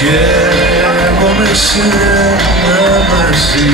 και εγώ με σένα μαζί.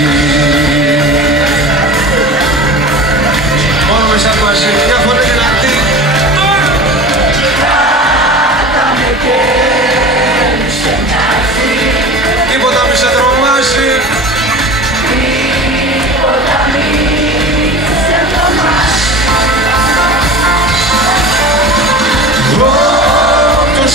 Μόνο με σαν μαζί,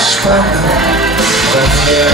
μοίρας πάντα βαθιά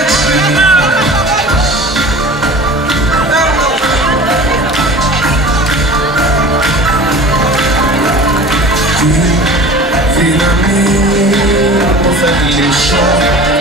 Έτσι Τη δύναμη μου θα κλείσω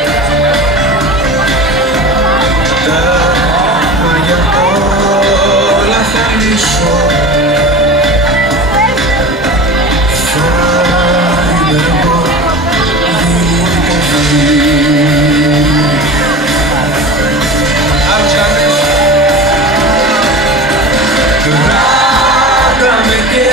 Κράτα με και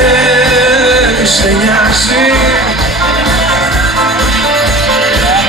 μη σε νοιάζει.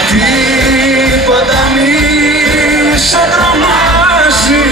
Τίποτα μη σε τρομάζει.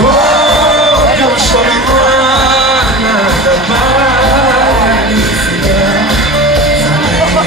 Όποιος χωριά να τα Θα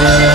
με